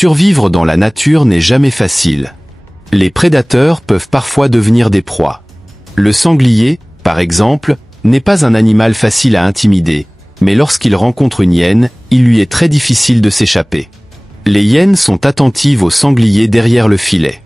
Survivre dans la nature n'est jamais facile. Les prédateurs peuvent parfois devenir des proies. Le sanglier, par exemple, n'est pas un animal facile à intimider, mais lorsqu'il rencontre une hyène, il lui est très difficile de s'échapper. Les hyènes sont attentives au sanglier derrière le filet.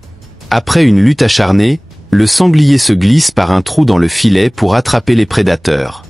Après une lutte acharnée, le sanglier se glisse par un trou dans le filet pour attraper les prédateurs.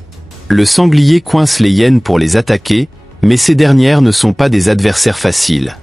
Le sanglier coince les hyènes pour les attaquer, mais ces dernières ne sont pas des adversaires faciles.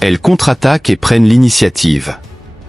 Elles contre-attaquent et prennent l'initiative.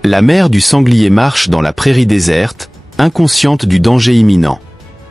La mère du sanglier marche dans la prairie déserte, inconsciente du danger imminent.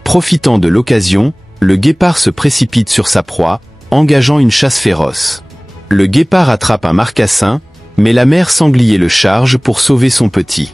Profitant de l'occasion, le guépard se précipite sur sa proie, engageant une chasse féroce. Le guépard attrape un marcassin, mais la mère sanglier le charge pour sauver son petit.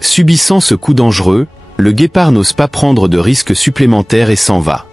Subissant ce coup dangereux, le guépard n'ose pas prendre de risques supplémentaires et s'en va.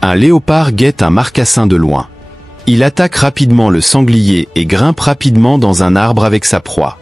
Un léopard guette un marcassin de loin. Il attaque rapidement le sanglier et grimpe rapidement dans un arbre avec sa proie.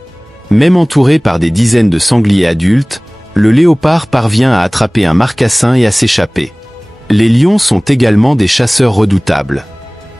Même entouré par des dizaines de sangliers adultes, le léopard parvient à attraper un marcassin et à s'échapper. Les lions sont également des chasseurs redoutables.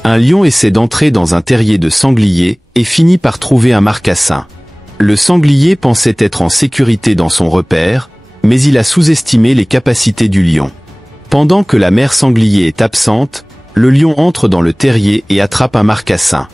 Un lion essaie d'entrer dans un terrier de sangliers et finit par trouver un marcassin. Le sanglier pensait être en sécurité dans son repère, mais il a sous-estimé les capacités du lion. Pendant que la mère sanglier est absente, le lion entre dans le terrier et attrape un marcassin.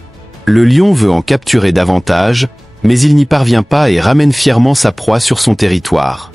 Le lion veut en capturer davantage, mais il n'y parvient pas et ramène fièrement sa proie sur son territoire.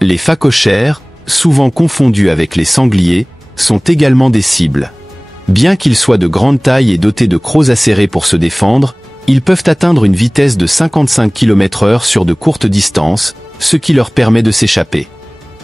Les phacochères, souvent confondus avec les sangliers, sont également des cibles. Bien qu'ils soient de grande taille et dotés de crocs acérés pour se défendre, ils peuvent atteindre une vitesse de 55 km heure sur de courtes distances, ce qui leur permet de s'échapper.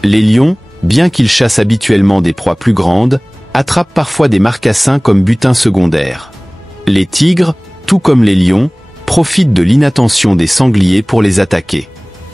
Les lions, bien qu'ils chassent habituellement des proies plus grandes, attrapent parfois des marcassins comme butin secondaire. Les tigres, tout comme les lions, profitent de l'inattention des sangliers pour les attaquer.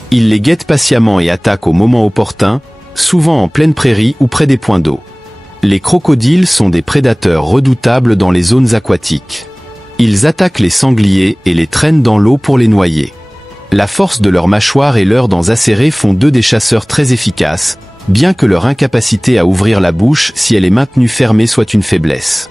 Ils les guettent patiemment et attaquent au moment opportun, souvent en pleine prairie ou près des points d'eau. Les crocodiles sont des prédateurs redoutables dans les zones aquatiques. Ils attaquent les sangliers et les traînent dans l'eau pour les noyer. La force de leurs mâchoires et leurs dents acérées font d'eux des chasseurs très efficaces, bien que leur incapacité à ouvrir la bouche si elle est maintenue fermée soit une faiblesse.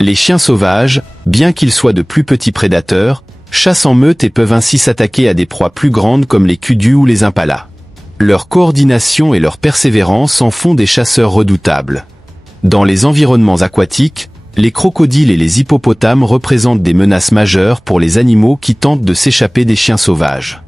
Les chiens sauvages, bien qu'ils soient de plus petits prédateurs, chassent en meute et peuvent ainsi s'attaquer à des proies plus grandes comme les cudus ou les impalas. Leur coordination et leur persévérance en font des chasseurs redoutables. Dans les environnements aquatiques, les crocodiles et les hippopotames représentent des menaces majeures pour les animaux qui tentent de s'échapper des chiens sauvages.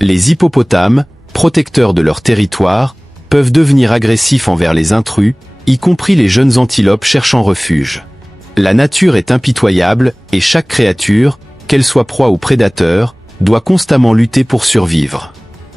Les hippopotames, protecteurs de leur territoire, peuvent devenir agressifs envers les intrus, y compris les jeunes antilopes cherchant refuge. La nature est impitoyable, et chaque créature, qu'elle soit proie ou prédateur, doit constamment lutter pour survivre.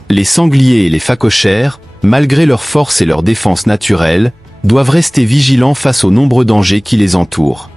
Les sangliers et les phacochères, malgré leur force et leur défense naturelle, doivent rester vigilants face aux nombreux dangers qui les entourent.